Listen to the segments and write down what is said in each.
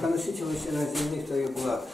как насытилась на земных Твоих благ.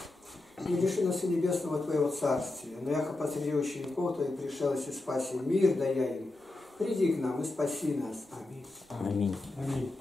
Не лиши нас и небесного Твоего Царствия, но яко посреди учеников Твоих пришел и спаси мир, да я им. Приди к нам и спаси нас. Аминь. Аминь. Аминь.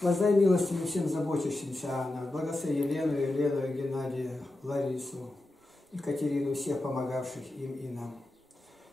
Воздай милостивым всем заботящимся Анна, благослови Елену, Елену, Геннадия, Ларису, Екатерину, всех помогавших им и нам.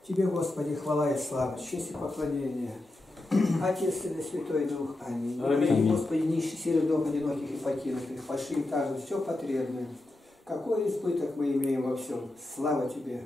Тебе, Господи, хвала и слава, честь и поклонение. Отец и Святой Дух. Аминь. Аминь. Господи, нищий силы дом одиноких и покинутых, пошли также все потребное. Какой избыток мы имеем во всем. Слава Тебе.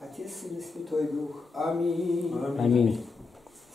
Отец и Святой Дух. Аминь. Аминь.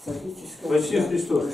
Садитесь. Спаси Христос.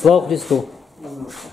Слава Христу. Немножко.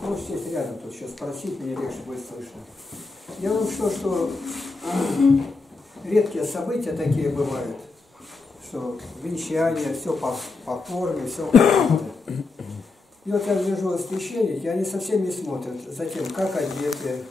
Можете сесть рядом, тут сейчас спросить, мне легче будет слышно. Дело в том, что редкие события такие бывают, что венчание, все по, по форме, все по И вот я вижу священники, они совсем не смотрят за тем, как одеты,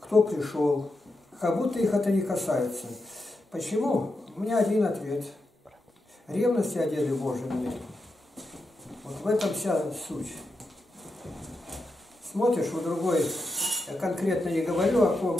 кто пришел, как будто их это не касается. Почему? У меня один ответ. Ревности одели Божьим нет. Вот в этом вся суть. Смотришь, у другой, я конкретно не говорю о ком,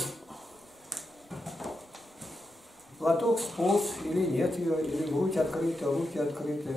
платок сполз или нет ее, или грудь открыта, руки открыты.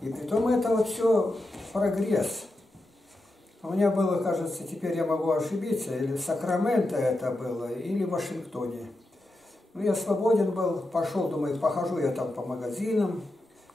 И притом это вот все прогресс. У меня было, кажется, теперь я могу ошибиться, или в Сакраменто это было, или в Вашингтоне. Ну, я свободен был, пошел, думаю, похожу я там по магазинам,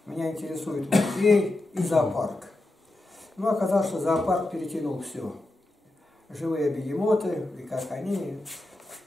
меня интересует музей и зоопарк. Ну, оказалось, что зоопарк перетянул все. Живые бегемоты, и как они.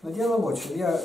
Но дело в чем. Я,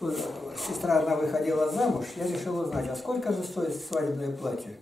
сестра одна выходила замуж, я решил узнать, а сколько же стоит свадебное платье?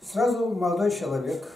Сразу молодой человек,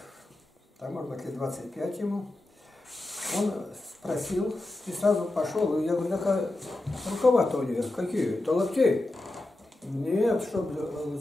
там, может быть, лет 25 ему, он спросил и сразу пошел. И я говорю, так рукава-то у нее какие? До локтей? Нет, чтобы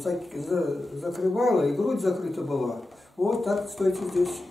закрывала, и грудь закрыта была. Вот так, стойте здесь.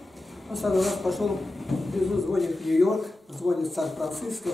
Он сразу раз пошел, внизу звонит в Нью-Йорк, звонит в Сан-Франциско.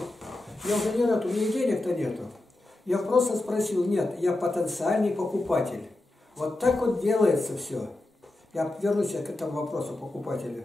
Я уже не рад, у меня денег-то нету. Я просто спросил, нет, я потенциальный покупатель. Вот так вот делается все. Я вернусь к этому вопросу покупателя.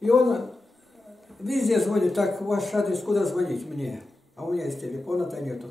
И он везде звонит, так, ваш адрес, куда звонить мне? А у меня есть телефона-то нету.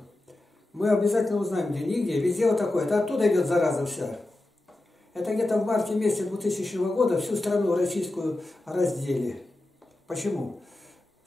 Мы обязательно узнаем, где, нигде, везде вот такое. Это оттуда идет зараза вся. Это где-то в марте месяце 2000 года всю страну российскую раздели. Почему?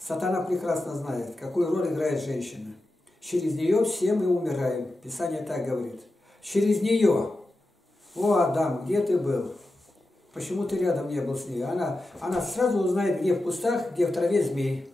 Сатана прекрасно знает, какую роль играет женщина. Через нее все мы умираем. Писание так говорит. Через нее. О, Адам, где ты был? Почему ты рядом не был с ней? Она, она сразу узнает, где в кустах, где в траве змей.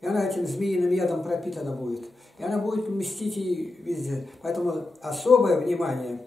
И она этим змеиным ядом пропитана будет. И она будет мстить и везде. Поэтому особое внимание.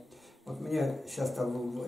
Вот мне сейчас там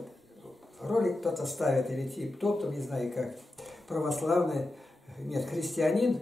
ролик кто-то ставит или тип, кто-то, не знаю как, православный, нет, христианин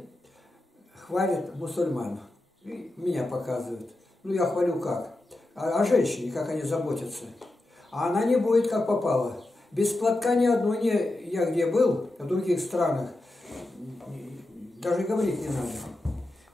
хвалит мусульман. И меня показывают. Ну, я хвалю как? А, а женщине, как они заботятся. А она не будет как попало. Без платка ни одной не... Я где был, в других странах, даже говорить не надо.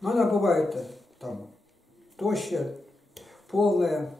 Но она бывает там тощая, полная,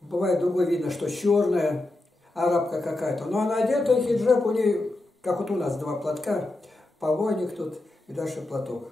бывает другой видно, что черная, арабка какая-то. Но она одета, хиджаб у нее, как вот у нас два платка, повойник тут и дальше платок.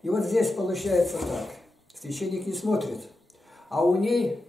И вот здесь получается так. Священник не смотрит, а у ней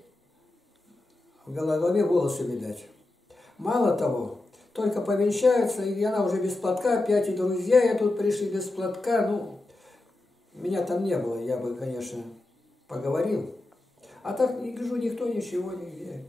в голове волосы видать. Мало того, только повенчаются, и она уже без платка, опять и друзья я тут пришли без платка, ну, меня там не было, я бы, конечно, поговорил. А так, не вижу, никто ничего нигде.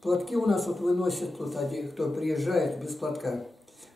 Платки у нас вот выносят тут один, кто приезжает без платка.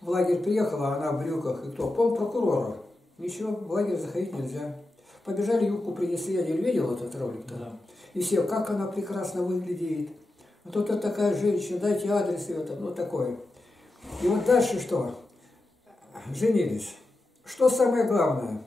В лагерь приехала, она в брюках, и кто? Пом прокурора. Ничего, в лагерь заходить нельзя. Побежали, юбку принесли, я не видел этот ролик-то. Да. И все, как она прекрасно выглядит. Вот тут такая женщина, дайте адрес ее, там, ну такое. И вот дальше что? Женились. Что самое главное?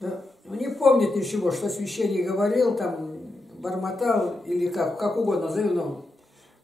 Да, ну, не помнит ничего, что священник говорил, там, бормотал, или как, как угодно назови, но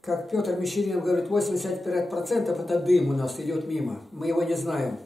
как Петр Мещеринов говорит, 85% это дым у нас идет мимо, мы его не знаем.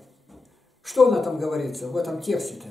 Что на там говорится, в этом тексте-то?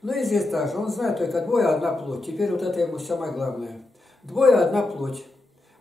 Ну и здесь также, он знает только двое, одна плоть. Теперь вот это ему самое главное. Двое, одна плоть.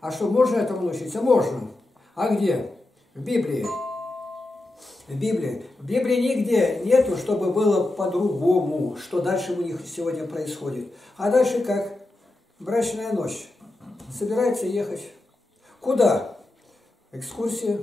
А что, можно этому научиться? Можно. А где? В Библии. В Библии. В Библии нигде нету, чтобы было по-другому, что дальше у них сегодня происходит. А дальше как? Брачная ночь. Собирается ехать. Куда? Экскурсия.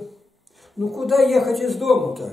Ну куда ехать из дома-то?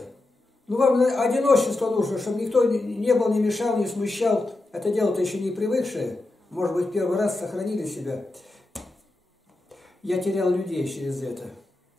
Ну вам одиночество нужно, чтобы никто не был, не мешал, не смущал. Это дело-то еще не привыкшее. Может быть, первый раз сохранили себя. Я терял людей через это.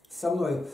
Со мной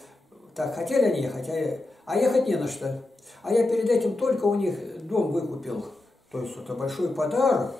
так хотели они ехать, а, а ехать не на что. А я перед этим только у них дом выкупил. То есть это большой подарок.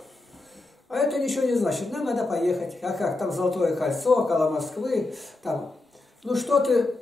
А это ничего не значит. Нам надо поехать. А как? Там Золотое кольцо, около Москвы. Там. Ну что ты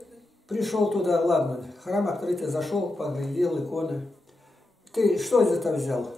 пришел туда, ладно, храм открытый, зашел, поглядел иконы. Ты что из этого взял?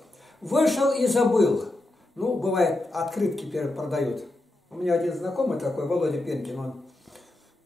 Вышел и забыл. Ну, бывает, открытки продают. У меня один знакомый такой, Володя Пенкин, он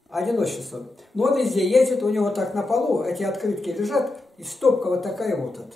одиночество. Но везде ездит, у него так на полу эти открытки лежат, и стопка вот такая вот. Это.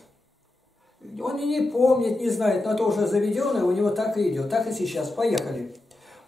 Он и не помнит, не знает, но это уже заведенное, у него так и идет. Так и сейчас. Поехали.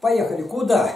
Поехали. Куда?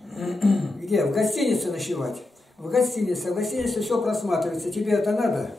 Где? В гостинице ночевать. В гостинице. В гостинице все просматривается. Тебе это надо?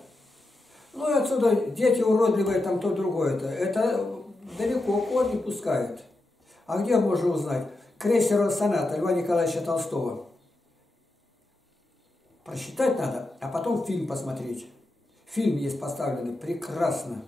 Ну и отсюда дети уродливые, там то другое-то. Это далеко код не пускают. А где можно узнать? Крейсер соната Льва Николаевича Толстого. Прочитать надо, а потом фильм посмотреть. Фильм есть поставленный прекрасно.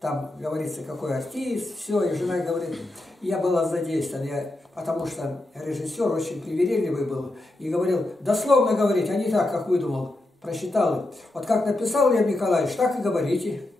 Там говорится, какой артист, все, и жена говорит, я была задействована, я, потому что режиссер очень привередливый был, и говорил, дословно говорить, а не так, как выдумал, прочитал. Вот как написал Лев Николаевич, так и говорите.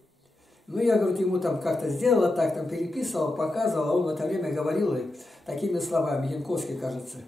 Ну, я, говорю, ему там как-то сделала так, там переписывал, показывал, а он в это время говорил и такими словами, Янковский, кажется.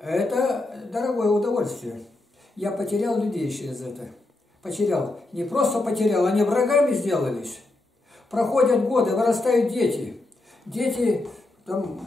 Это дорогое удовольствие. Я потерял людей через это. Потерял. Не просто потерял, они врагами сделались. Проходят годы, вырастают дети. Дети, там,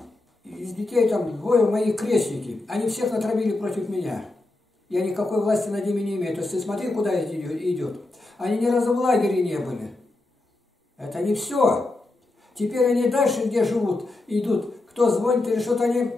из детей там двое моих крестники. Они всех натравили против меня. Я никакой власти над ними не имею. То есть ты смотри, куда идет. Они ни разу в лагере не были. Это не все. Теперь они дальше, где живут, идут. Кто звонит или что-то, они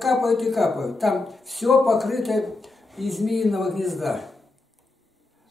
капают и капают. Там все покрыто из змеиного гнезда.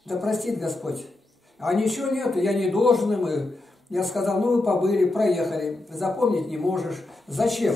Да простит Господь. А ничего нету, я не должен им. Я сказал, ну вы побыли, проехали, запомнить не можешь. Зачем?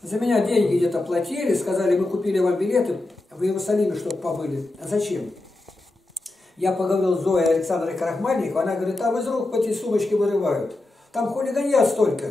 За меня деньги где-то платили, сказали, мы купили вам билеты в Иерусалиме, чтобы побыли. А зачем? Я поговорил с Зоей Александрой Крахмальниковой, она говорит, там из рук по эти сумочки вырывают. Там хулиганья столько.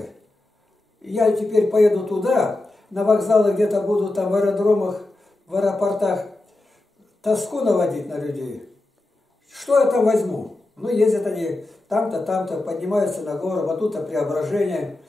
Я теперь поеду туда, на вокзалы где-то буду там в аэродромах, в аэропортах тоску наводить на людей. Что я там возьму? Ну, ездят они там-то, там-то, поднимаются на гору, вот тут-то преображение.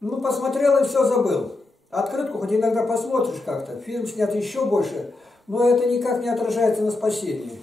Ну, посмотрел и все забыл. Открытку хоть иногда посмотришь как-то, фильм снят еще больше, но это никак не отражается на спасении.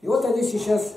И вот они сейчас,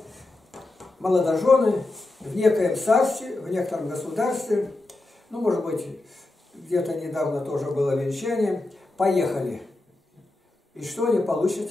молодожены, в некоем царстве, в некотором государстве, ну, может быть, где-то недавно тоже было венчание, поехали. И что они получат?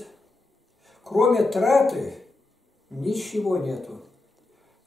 Кроме траты, ничего нету.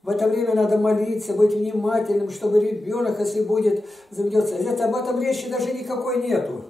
В это время надо молиться, быть внимательным, чтобы ребенок, если будет, заведется. Это об этом речи даже никакой нету.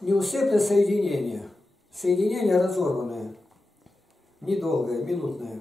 Неусыпное соединение. Соединение разорванное недолгое, минутное.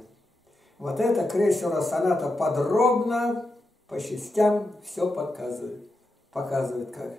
Вот это крейсера соната подробно, по частям все показывает. Показывает как.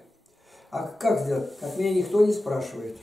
А как сделать? Как меня никто не спрашивает.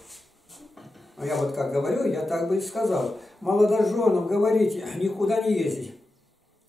А я вот как говорю, я так бы и сказал. Молодоженам говорите, никуда не ездить.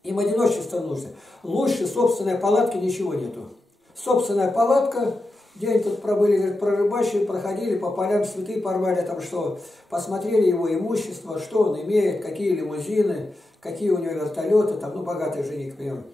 Им одиночество нужно. Лучше собственной палатки ничего нету. Собственная палатка, День тут пробыли, говорит, прорыбачили, проходили по полям, цветы порвали, там что, посмотрели его имущество, что он имеет, какие лимузины, какие у него вертолеты, там, ну, богатый жених, к примеру.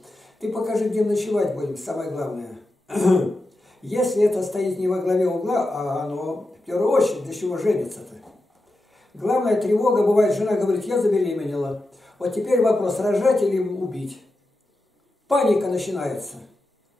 Ты покажи, где ночевать будем, самое главное. Если это стоит не во главе угла, а оно, в первую очередь, для чего женится-то? Главная тревога бывает, жена говорит, я забеременела. Вот теперь вопрос, рожать или убить? Паника начинается.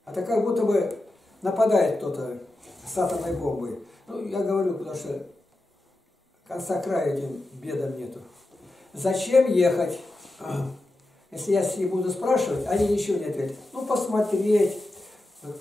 А так как будто бы нападает кто-то с атомной бомбой. Ну, я говорю, потому что конца края этим бедам нету. Зачем ехать? Если я с ней буду спрашивать, они ничего не ответят. Ну, посмотреть.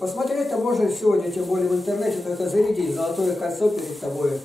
Посмотреть-то можно сегодня, тем более в интернете, только заряди золотое кольцо перед тобой.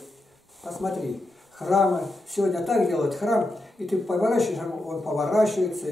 Посмотри. храмы. Сегодня так делают храм, и ты поворачиваешь, он поворачивается,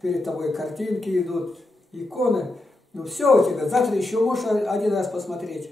перед тобой картинки идут, иконы. Ну все у тебя, завтра еще можешь один раз посмотреть.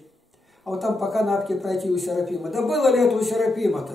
А вот там по канапке пройти у Серафима. Да было ли это у Серафима-то?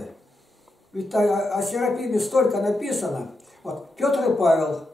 Ведь о, о Серафиме столько написано. Вот Петр и Павел,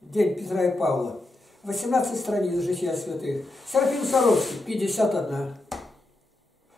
день Петра и Павла, 18 страниц Жития святых. Серафим Саровский, 51.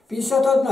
51.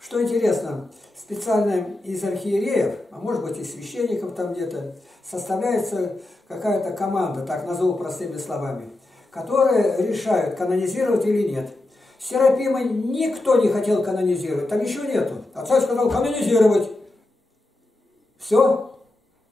Что интересно, специально из архиереев, а может быть и священников там где-то, составляется какая-то команда, так назову простыми словами, которые решают, канонизировать или нет. Серафима никто не хотел канонизировать, там еще нету. А царь сказал канонизировать. Все.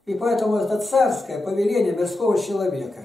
И поэтому это царское повеление мирского человека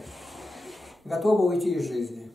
готово уйти из жизни.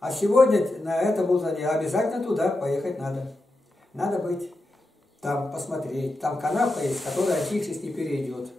А сегодня на это они обязательно туда поехать надо. Надо быть там, посмотреть. Там канавка есть, которая Антихрист не перейдет.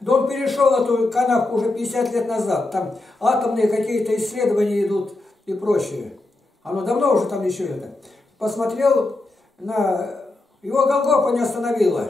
Да он перешел эту канавку уже 50 лет назад. Там атомные какие-то исследования идут и прочее. Оно давно уже там еще это. Посмотрел на... Его Голгофа не остановила.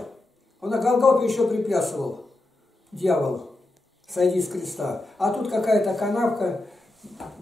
Он на Голгофе еще приплясывал. Дьявол. Сойди с креста. А тут какая-то канавка.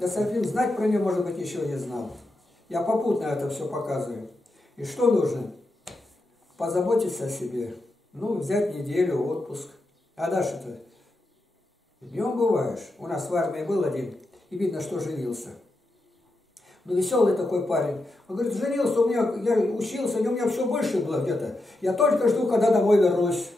Серафим знать про нее, может быть, еще не знал. Я попутно это все показываю. И что нужно? Позаботиться о себе. Ну, взять неделю, отпуск. А дальше-то? Днем бываешь. У нас в армии был один, и видно, что женился. Ну, веселый такой парень. Он говорит, женился, у меня, я учился, у меня все больше было где-то. Я только жду, когда домой вернусь.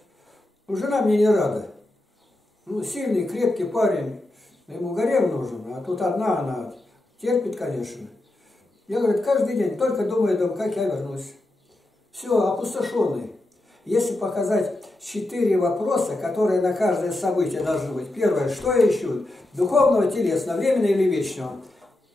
Ну, жена мне не рада. Ну, сильный, крепкий парень. Ему гарем нужен, а тут одна она терпит, конечно. Я, говорит, каждый день только думаю, думаю, как я вернусь. Все, опустошенный. Если показать четыре вопроса, которые на каждое событие должны быть. Первое, что я ищу? Духовного, телесного, временного или вечного?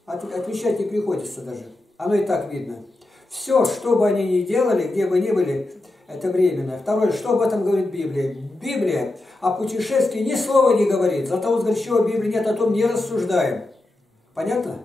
отвечать не приходится даже. Оно и так видно. Все, что бы они ни делали, где бы ни были, это временно. Второе, что об этом говорит Библия? Библия о путешествии ни слова не говорит. Зато вот говорит, чего Библии нет, о том не рассуждаем. Понятно?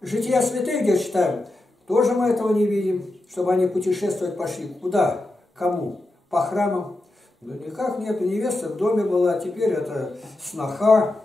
Жития святых, где читаем, тоже мы этого не видим, чтобы они путешествовать пошли. Куда? Кому? По храмам? Ну никак нет, невеста в доме была, теперь это сноха,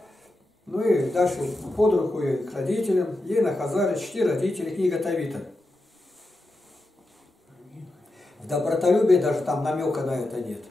ну и дальше под руку и к родителям. Ей наказали чти родители, книга Тавита. В добротолюбии даже там намека на это нет.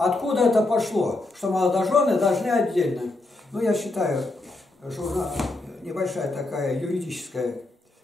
Откуда это пошло? Что молодожены должны отдельно. Ну, я считаю, журнал, небольшая такая юридическая,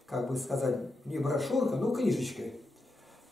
как бы сказать, не брошюрка, ну, книжечка.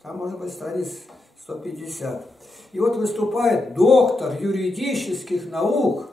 Там, может быть, страниц 150. И вот выступает доктор юридических наук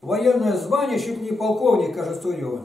военное звание, чуть не полковник, кажется, у него.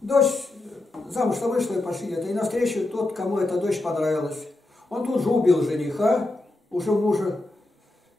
Дочь замуж-то вышла и пошли это. И навстречу тот, кому эта дочь понравилась. Он тут же убил жениха, уже мужа.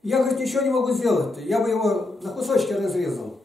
Я, говорит, ничего не могу сделать. Я бы его на кусочки разрезал.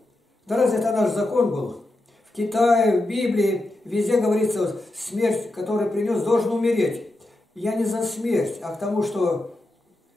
Да разве это наш закон был? В Китае, в Библии, везде говорится, смерть, которую принес, должен умереть. Я не за смерть, а к тому, что,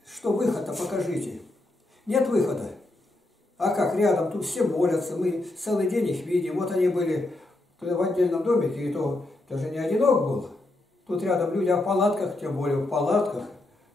что выход-то покажите. Нет выхода. А как рядом, тут все молятся, мы целый день их видим. Вот они были в отдельном домике, и то даже не одинок был. Тут рядом люди о палатках, тем более в палатках.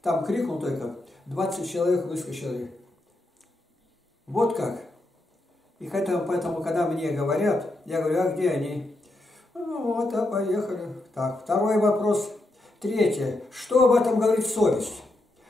Там крикнул только, 20 человек выскочили. Вот как. И поэтому, поэтому, когда мне говорят, я говорю, а где они? Ну вот, а поехали. Так, второй вопрос. Третье. Что об этом говорит совесть?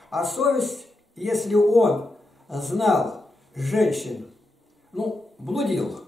А совесть, если он знал, женщин, ну, блудил,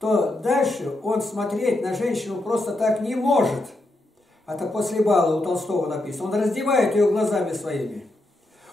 то дальше он смотреть на женщину просто так не может. Это после бала у Толстого написано. Он раздевает ее глазами своими.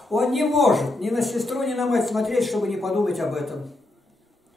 Он не может ни на сестру, ни на мать смотреть, чтобы не подумать об этом.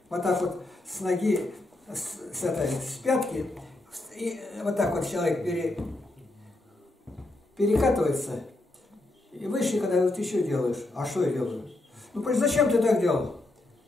Вот так вот с ноги, с, с, этой, с пятки, и вот так вот человек пере, перекатывается. И выше, когда вот еще делаешь. А что я делаю? Ну, зачем ты так делал?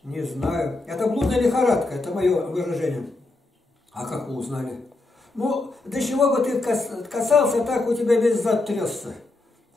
Не знаю. Это блудная лихорадка, это мое выражение. А как вы узнали? Ну, до чего бы ты касался, так у тебя весь зад трясся.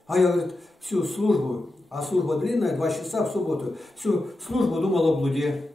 А я, говорит, всю службу, а служба длинная, два часа в субботу, всю службу думал о блуде.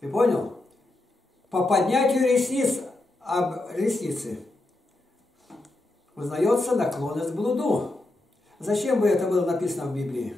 Ты понял? По поднятию ресниц об реснице узнается наклонность к блуду. Зачем бы это было написано в Библии?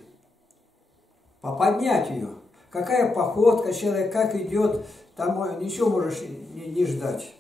По поднятию. Какая походка человек, как идет, там ничего можешь не, не ждать.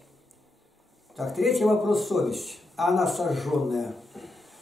Так, третий вопрос – совесть. Она сожженная.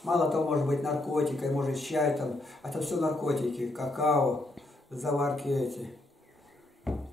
Мало того, может быть наркотикой, может чай там. Это все наркотики, какао, заварки эти.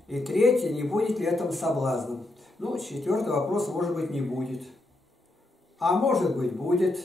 И третий, не будет ли этим соблазном? Ну, четвертый вопрос, может быть, не будет. А может быть, будет.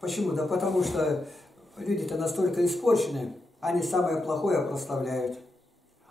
Почему? Да потому что люди-то настолько испорчены, они самое плохое прославляют.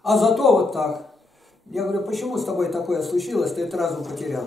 А зато вот так. Я говорю, почему с тобой такое случилось, ты этот разум потерял?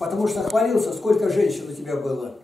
Потому что хвалился, сколько женщин у тебя было.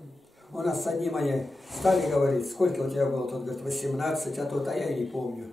У нас с одним они стали говорить, сколько у тебя было, тот говорит, 18, а тот, а я и не помню.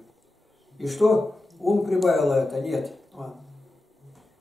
И что? Ум прибавило это? Нет. А.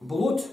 Блуд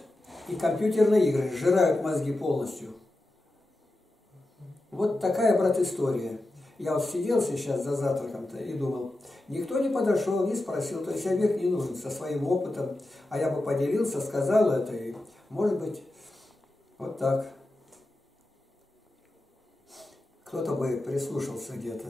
и компьютерные игры сжирают мозги полностью. Вот такая, брат, история. Я вот сидел сейчас за завтраком-то и думал, никто не подошел, не спросил, то есть объект не нужен со своим опытом, а я бы поделился, сказал это, и может быть, вот так. Кто-то бы прислушался где-то.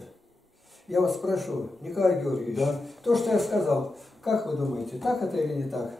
Я вас спрошу, Николай Георгиевич, да? то, что я сказал, как вы думаете, так это или не так?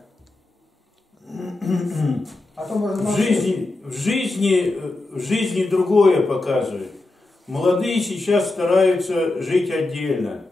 А то можно в жизни, в жизни, в жизни другое показывает. Молодые сейчас стараются жить отдельно.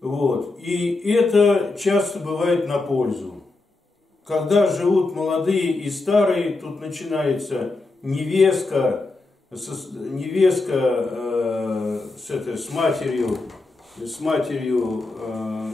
Вот. И это часто бывает на пользу. Когда живут молодые и старые, тут начинается невестка, невестка э, с, этой, с матерью, с матерью э,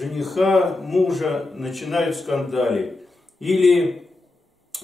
жениха, мужа начинают скандалить. Или,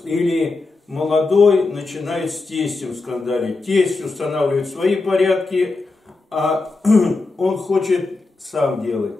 или молодой начинает с тестем скандалить. Тесть устанавливает свои порядки, а он хочет сам делать.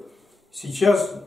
Сейчас...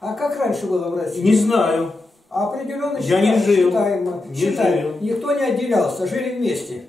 А как раньше было в России? Не знаю. Определенно Я не жил. считаем, не считаем. жил. Никто не отделялся, жили вместе.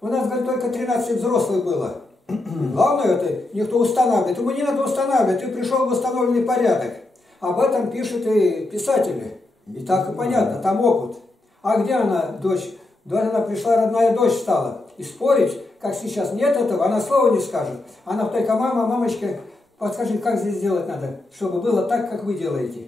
У нас, говорит, только 13 взрослых было. Главное это, никто устанавливает. Ему не надо устанавливать, ты пришел в восстановленный порядок. Об этом пишут и писатели. И так и понятно, там опыт. А где она, дочь? Да она пришла, родная дочь стала. И спорить, как сейчас нет этого, она слова не скажет. Она только мама, мамочка, подскажи, как здесь сделать надо, чтобы было так, как вы делаете.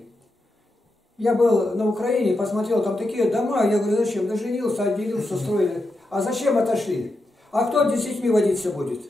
Я был на Украине, посмотрел, там такие дома, я говорю, зачем? Да женился, отделился, строили. А зачем отошли? А кто с детьми водиться будет?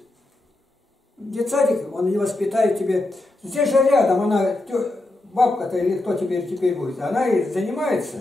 Детсадик, он не воспитает тебе. Здесь же рядом, она, бабка-то или кто теперь, теперь будет, она и занимается.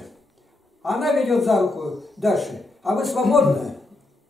Она ведет за руку дальше. А вы свободны.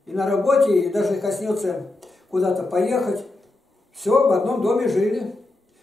И на работе, и даже коснется куда-то поехать. Все, в одном доме жили.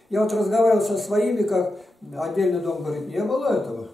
Я вот разговаривал со своими, как отдельный дом, говорит, не было этого.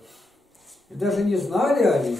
И даже не знали они.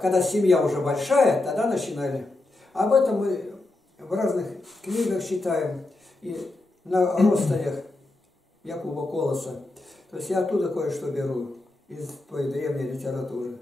Когда семья уже большая, тогда начинали. Об этом мы в разных книгах читаем. И на родственниках Якуба Колоса. То есть я оттуда кое-что беру, из твоей древней литературы.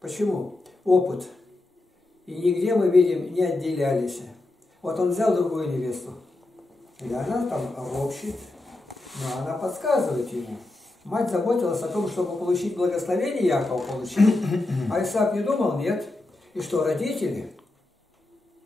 Почему? Опыт. И нигде мы видим, не отделялись. Вот он взял другую невесту. И она там ропщит, но она подсказывает ему. Мать заботилась о том, чтобы получить благословение, Якова получил. А Исаак не думал, нет. И что, родители?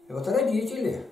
И вот родители.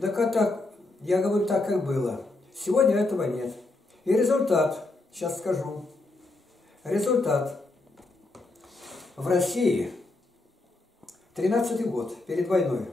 Так это, я говорю так, как было. Сегодня этого нет. И результат, сейчас скажу. Результат. В России 13 год, перед войной.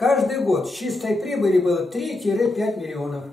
Каждый год с чистой прибыли было 3-5 миллионов.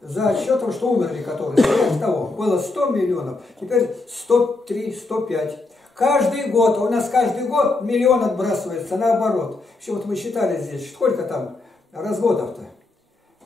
За счетом, что умерли которые. С того было 100 миллионов, теперь 103, 105. Каждый год, у нас каждый год миллион отбрасывается наоборот. Еще вот мы считали здесь, сколько там разводов-то.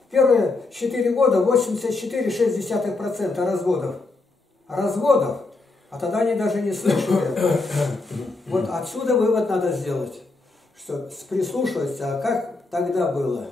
Первые 4 года 84,6% разводов. Разводов. А тогда они даже не слышали. Вот отсюда вывод надо сделать, что прислушиваться, а как тогда было.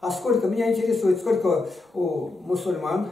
А сколько, меня интересует, сколько у мусульман,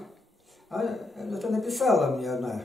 а, это написала мне одна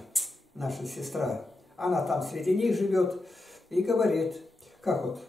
наша сестра, она там среди них живет и говорит, как вот,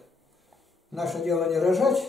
наше дело не рожать,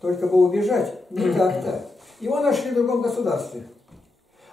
только бы убежать, не так-то. Его нашли в другом государстве.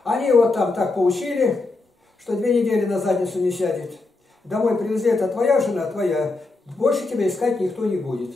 Они его там так поучили, что две недели на задницу не сядет. Домой привезли, это твоя жена, твоя. Больше тебя искать никто не будет.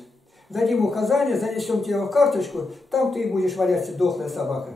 Дадим указание, занесем тебя в карточку, там ты и будешь валяться, дохлая собака.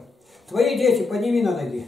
Твои дети подними на ноги.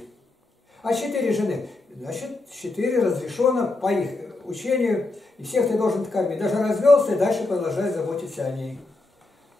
А четыре жены, значит, четыре разрешено по их учению, и всех ты должен кормить. Даже развелся и дальше продолжай заботиться о ней.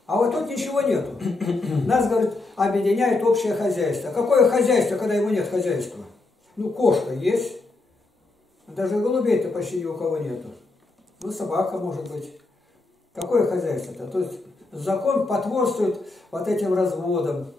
А вот тут ничего нету. Нас, говорит, объединяет общее хозяйство. Какое хозяйство, когда его нет хозяйства? Ну, кошка есть. Даже голубей-то почти ни у кого нету. Ну, собака может быть. Какое хозяйство-то? То есть закон потворствует вот этим разводам.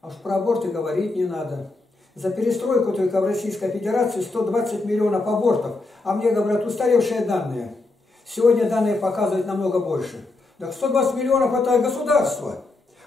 А уж про аборты говорить не надо. За перестройку только в Российской Федерации 120 миллионов абортов. А мне говорят, устаревшие данные. Сегодня данные показывают намного больше. Так 120 миллионов это государство.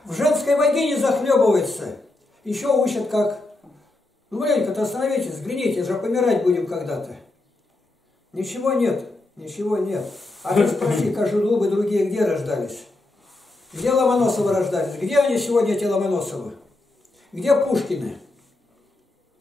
В женской вагине захлебывается. Еще учат как. Ну, маленько-то остановитесь, взгляните, же помирать будем когда-то. Ничего нет, ничего нет. А ты спроси, Кожедубы, другие где рождались? Где Ломоносовы рождались? Где они сегодня, эти Ломоносовы? Где Пушкины?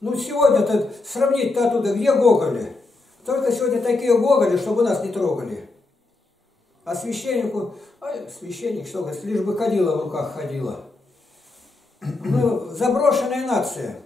Ну, сегодня-то сравнить-то оттуда, где Гоголи? Только сегодня такие Гоголи, чтобы нас не трогали. А священнику, а священник что говорит, лишь бы ходила в руках ходила. Мы заброшенная нация.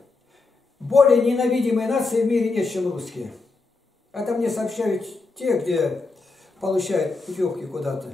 Более ненавидимой нации в мире нет, чем русские. Это мне сообщают те, где получают путевки куда-то.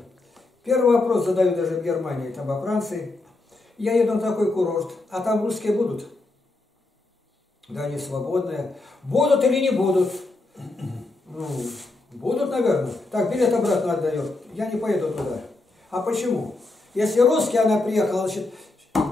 Первый вопрос задаю даже в Германии, там во Франции. Я еду на такой курорт, а там русские будут? Да, они свободные. Будут или не будут? Ну, будут, наверное. Так, билет обратно отдает. Я не поеду туда. А почему? Если русский она приехала, значит,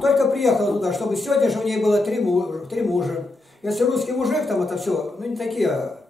только приехала туда, чтобы сегодня же у нее было три мужа. Три мужа. Если русский мужик, там это все, ну не такие, а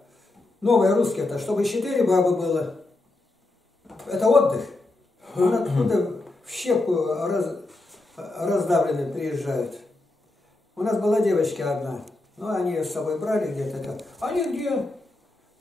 новые русские-то, чтобы четыре бабы было. Это отдых. Она оттуда в щепку раз, раздавленные приезжают. У нас была девочка одна. Ну, они ее с собой брали где-то. Они где?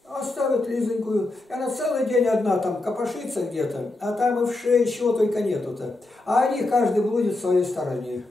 Оставят Лизонькую. И она целый день одна там копошится где-то, а там и в шее чего только нету-то. А они каждый блудит в своей стороне.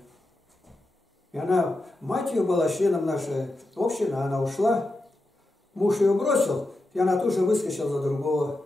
И она, мать ее была членом нашей общины, она ушла. Муж ее бросил, и она тут же выскочила за другого.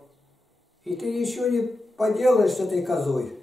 И ты еще не поделаешь с этой козой.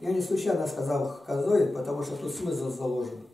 Я не случайно сказал козой, потому что тут смысл заложен.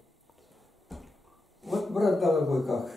Вот, брат дорогой, как.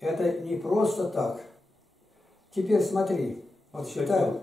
Это не просто так. Теперь смотри. Вот считаем,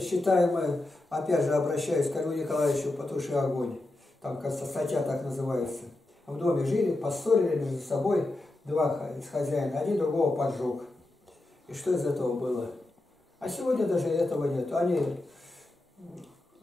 считаем мы, опять же обращаюсь к Олегу Николаевичу «Потуши огонь». Там, кажется, статья так называется. В доме жили, поссорили между собой два хозяина, один другого поджег. И что из этого было? А сегодня даже этого нет. Они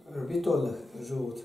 в бетонах живут.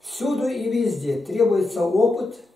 Всюду и везде требуется опыт –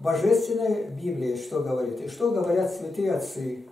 Божественная Библия что говорит? И что говорят святые отцы?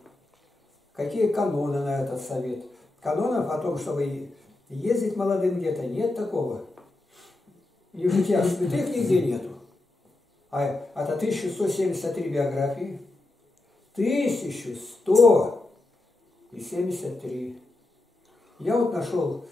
Какие каноны на этот совет? Канонов о том, чтобы ездить молодым где-то, нет такого. И в житиях святых нигде нету. А это 1173 биографии. 1173. Я вот нашел,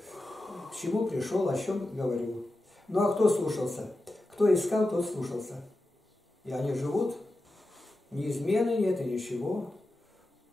к чему пришел, о чем говорю. Ну а кто слушался? Кто искал, тот слушался. И они живут, ни измены нет и ничего.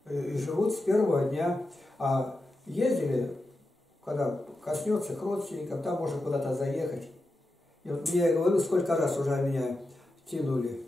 И живут с первого дня. А ездили, когда коснется к родственникам, там можно куда-то заехать. И вот мне, я говорю, сколько раз уже меня тянули,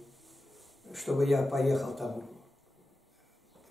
чтобы я поехал там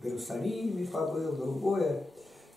в Иерусалиме побыл, другое.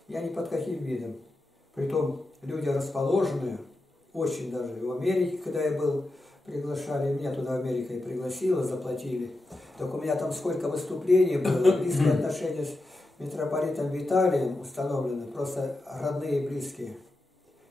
Я ни под каким видом. Притом люди расположенные, очень даже. В Америке, когда я был, приглашали, меня туда Америка и пригласила, заплатили. Так у меня там сколько выступлений было, близкие отношения с митрополитом Виталием установлены, просто родные и близкие.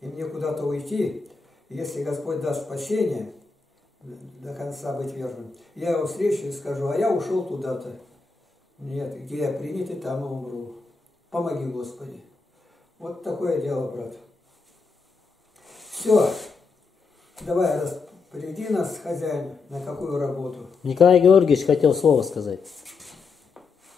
И мне куда-то уйти, если Господь даст спасение, до конца быть верным, я его встречу и скажу, а я ушел туда-то. Нет, где я принят, и там и умру. Помоги, Господи. Вот такое дело, брат. Все. Давай раз Приведи нас, хозяин, на какую работу. Николай Георгиевич хотел слово сказать.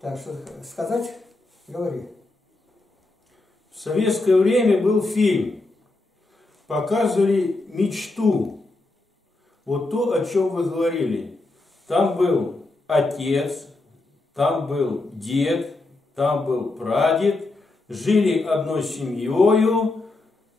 Так что сказать? Говори. В советское время был фильм. Показывали мечту. Вот то, о чем вы говорили. Там был отец, там был дед, там был прадед, жили одной семьей,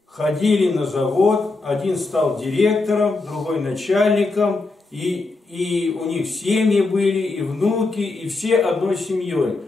ходили на завод, один стал директором, другой начальником, и, и у них семьи были, и внуки, и все одной семьей.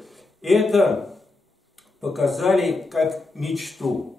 Это показали как мечту.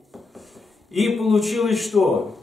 И получилось что?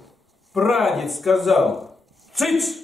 Прадед сказал, цыц!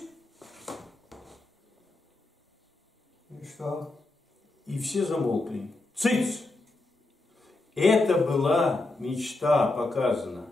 И что? И все замолкли. Цыц! Это была мечта показана.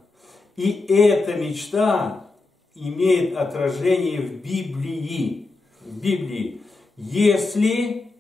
И эта мечта имеет отражение в Библии. В Библии. Если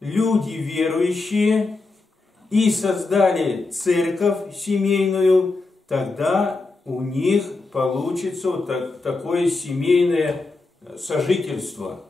люди верующие и создали церковь семейную, тогда у них получится такое семейное сожительство.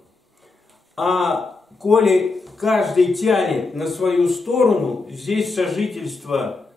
А коли каждый тянет на свою сторону, здесь сожительство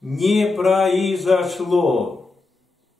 не произошло.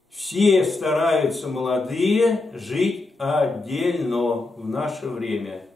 Все стараются молодые жить отдельно в наше время.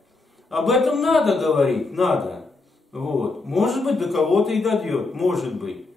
Об этом надо говорить, надо. Вот. Может быть, до кого-то и дойдет, может быть.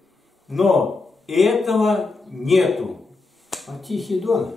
Но этого нету. А Тихий Дон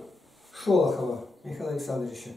Шолохова Михаила Александровича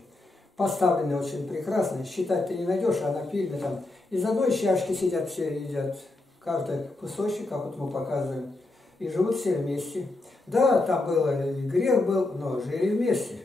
поставленный очень прекрасно. Считать ты не найдешь, а напильно там. Из одной чашки сидят все, едят каждый кусочек, как вот мы показываем. И живут все вместе. Да, там было и грех был, но жили вместе.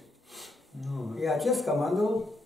Ну, И отец командовал,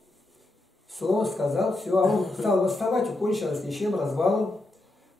слово сказал, все, а он стал восставать, и кончилось ничем, развалом,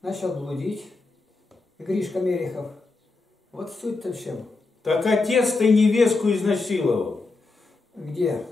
начал блудить. И Гришка Мерехов. Вот суть-то в чем. Так отец-то невестку изнасиловал. Где?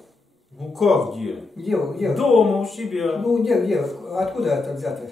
Ну как где? Где? где? Дома у себя. Ну, где, где? Откуда это взято?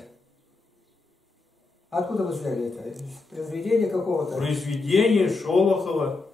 Откуда вы взяли это? Из произведения какого-то? Произведение Шолохова.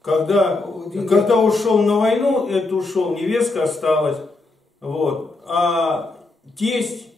Когда, деньги- когда ушел на войну, это ушел, невестка осталась. Вот. А тесть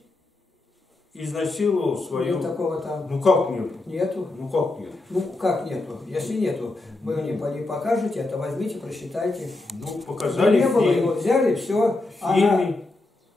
изнасиловал свою... Нет такого там. Ну как нет? Нету. Ну как нет? Ну, как нету? Если нету, вы мне по- не покажете, это возьмите, прочитайте. Ну показали не было, его взяли, все. Фильме.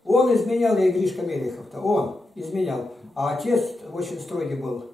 Он изменял, и Гришка Мелехов-то, он изменял. А отец очень строгий был.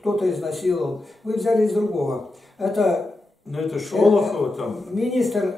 Кто-то изнасиловал. Вы взяли из другого. Это Ну это Шолохова там. Министр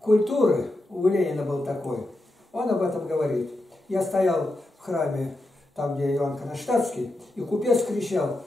культуры, у Ленина был такой, он об этом говорит. Я стоял в храме, там, где Иоанн Кронштадтский, и купец кричал,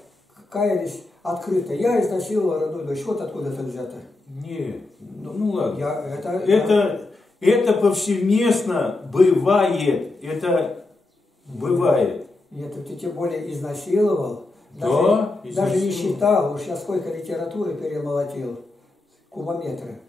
каялись открыто. Я изнасиловал родную дочь. Вот откуда это взято. Нет. Ну, ну ладно. Я, это, Это, это повсеместно бывает. Это бывает. Нет, ты тем более изнасиловал. Да, Даже, даже не изнасиловал. считал, уж я сколько литературы перемолотил, кубометры.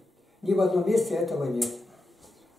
Ни в одном месте этого нет.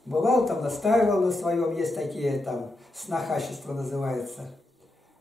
Бывал там, настаивал на своем, есть такие там, снохачество называется.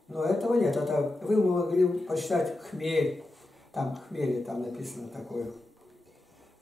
Но этого нет. Это вы могли почитать хмель. Там хмели там написано такое.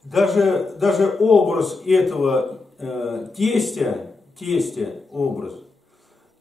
Даже, даже образ этого э, тестя, тестя образ,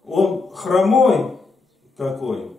он хромой такой.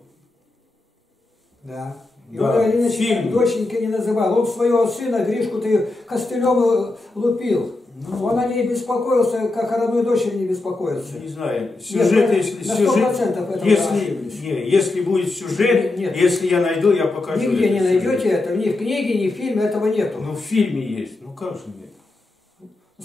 Да. И Да, фильм. доченька не называл. Он своего сына Гришку ты костылем лупил. Ну. Он о ней беспокоился, как о родной дочери не беспокоится. Не знаю, сюжет, мы если на сюжет, 100% этого если, ошиблись. не, если будет сюжет, Нет. если я найду, я покажу. Нигде не сюжет. найдете это, ни в книге, ни в фильме этого нету. Ну в фильме есть, ну как же нет?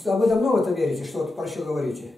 А вы давно в это верите, что вот про что говорите?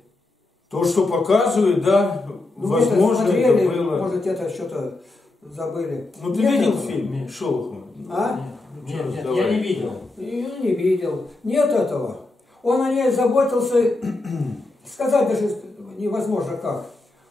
То, что показывают, да, Ну, возможно, смотрели, это было. может, это что-то забыли. Ну ты Нет видел этого? фильм Шолохова? А? Нет, нет, Давай. я не видел. Я не видел. Нет этого. Он о ней заботился, сказать даже невозможно как.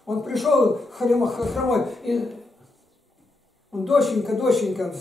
Он пришел хром- хромой, и он доченька, доченька,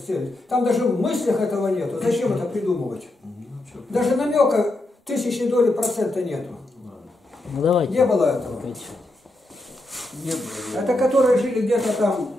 там даже в мыслях этого нету. Зачем это придумывать? Даже намека тысячной доли процента нету. Ну давайте. Не было этого. Не было. Это которые жили где-то там,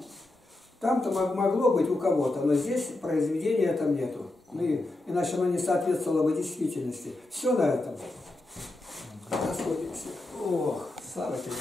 там-то мог- могло быть у кого-то, но здесь произведения там нету. Ну и, иначе оно не соответствовало бы действительности. Все на этом. Расходимся. Ох, слава тебе.